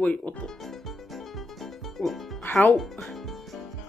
Wait, what the? How?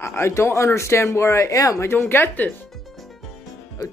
I don't understand where I am. I don't get this. Uh,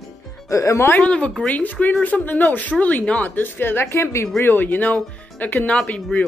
uh, am I in front of a green screen or something? No, surely not. This—that can't be real. You know, that cannot be real.